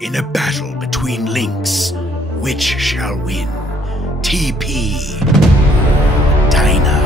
In a battle between links, which shall win? TP. Dyna.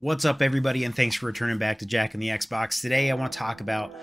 What's up, everybody, and thanks for returning back to Jack and the Xbox. Today, I want to talk about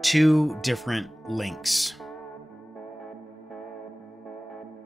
two different links.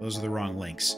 Those are the wrong links.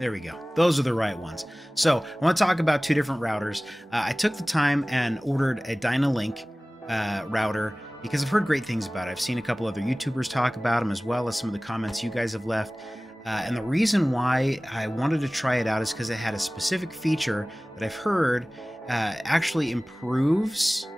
There we go. Those are the right ones. So I want to talk about two different routers. Uh, I took the time and ordered a Dynalink uh, router because I've heard great things about it. I've seen a couple other YouTubers talk about them as well as some of the comments you guys have left. Uh, and the reason why I wanted to try it out is because it had a specific feature that I've heard uh, actually improves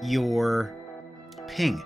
your ping.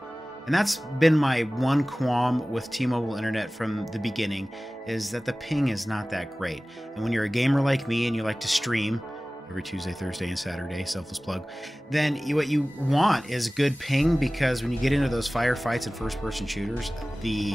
And that's been my one qualm with T-Mobile Internet from the beginning, is that the ping is not that great. And when you're a gamer like me and you like to stream every Tuesday, Thursday, and Saturday, selfless plug, then you, what you want is good ping because when you get into those firefights and first-person shooters, the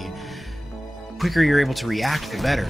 quicker you're able to react, the better.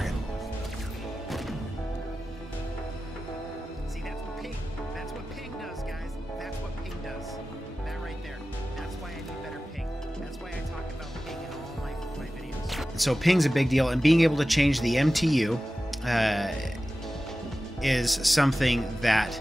So ping's a big deal, and being able to change the MTU uh, is something that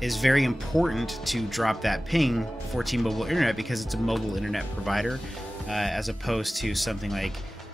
is very important to drop that ping for T-Mobile Internet because it's a mobile internet provider, uh, as opposed to something like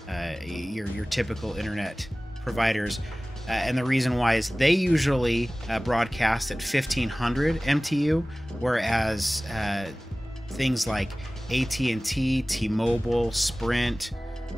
uh, your your typical internet providers. Uh, and the reason why is they usually uh, broadcast at 1500 MTU, whereas uh, things like AT&T, T-Mobile, Sprint,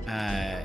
uh,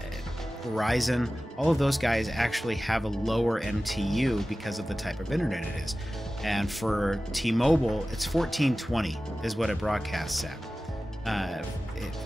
Verizon, all of those guys actually have a lower MTU because of the type of internet it is. And for T-Mobile, it's 1420 is what it broadcasts at uh,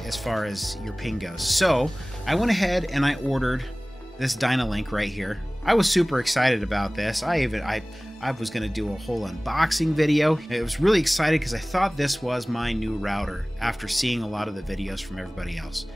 as far as your ping goes. So I went ahead and I ordered this Dynalink right here. I was super excited about this. I even I I was going to do a whole unboxing video. I was really excited because I thought this was my new router after seeing a lot of the videos from everybody else.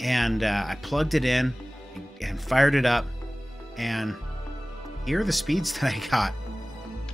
And uh, I plugged it in and fired it up, and here are the speeds that I got.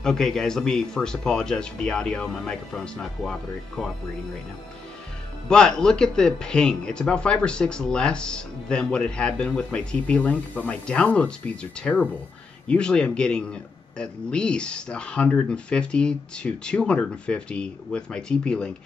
Okay, guys, let me first apologize for the audio. My microphone's not cooperating right now. But look at the ping. It's about five or six less than what it had been with my TP Link, but my download speeds are terrible. Usually I'm getting at least 150 to 250 with my TP Link.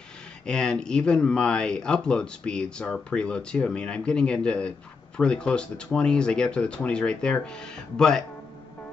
And even my upload speeds are pretty low too. I mean, I'm getting into really close to the 20s. I get up to the 20s right there. But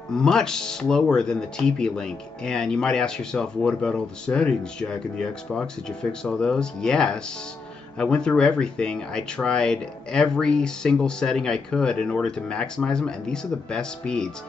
much slower than the TP Link. And you might ask yourself, what about all the settings, Jack, in the Xbox? Did you fix all those? Yes. I went through everything. I tried every single setting I could in order to maximize them, and these are the best speeds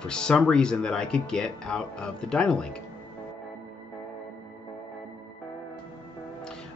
for some reason that I could get out of the Dynalink.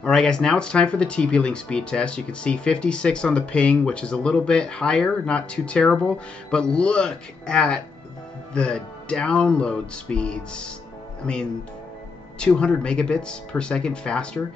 All right, guys, now it's time for the TP-Link speed test. You can see 56 on the ping, which is a little bit higher, not too terrible, but look at the download speeds. I mean, 200 megabits per second faster.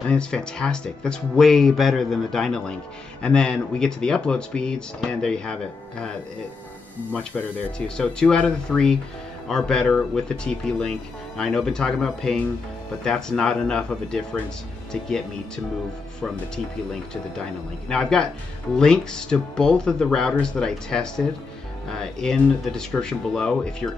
I mean, it's fantastic. That's way better than the Dynalink. And then we get to the upload speeds, and there you have it. Uh, it much better there too. So two out of the three are better with the TP Link. I know I've been talking about ping, but that's not enough of a difference to get me to move from the TP Link to the Dynalink. Now I've got links to both of the routers that I tested uh, in the description below. If you're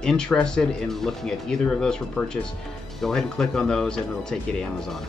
interested in looking at either of those for purchase, go ahead and click on those and it'll take you to Amazon.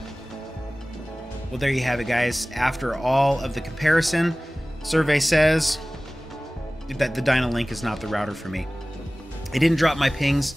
Well, there you have it, guys. After all of the comparison, survey says that the Dynalink is not the router for me. It didn't drop my pings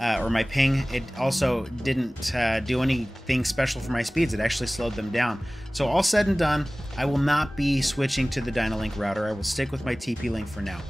uh, or my ping. It also didn't uh, do anything special for my speeds. It actually slowed them down. So all said and done, I will not be switching to the Dynalink router. I will stick with my TP-Link for now.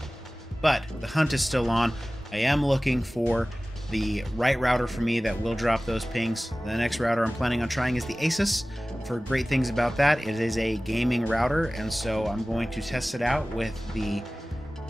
But the hunt is still on. I am looking for the right router for me that will drop those pings. The next router I'm planning on trying is the Asus. For great things about that, it is a gaming router, and so I'm going to test it out with the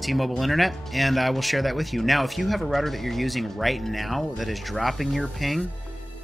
T-Mobile Internet, and I will share that with you. Now, if you have a router that you're using right now that is dropping your ping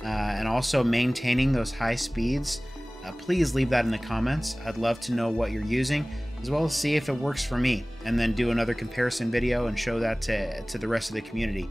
uh, and also maintaining those high speeds, uh, please leave that in the comments. I'd love to know what you're using. as well as see if it works for me, and then do another comparison video and show that to, to the rest of the community.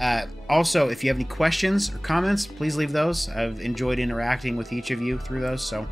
Uh, also, if you have any questions or comments, please leave those. I've enjoyed interacting with each of you through those, so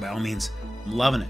by all means, I'm loving it.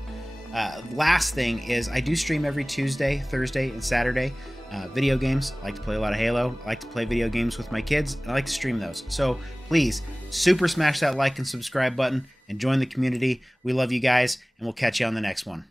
Uh, last thing is, I do stream every Tuesday, Thursday, and Saturday. Uh, video games. I like to play a lot of Halo. I like to play video games with my kids. I like to stream those. So please, super smash that like and subscribe button and join the community. We love you guys, and we'll catch you on the next one.